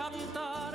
cantar.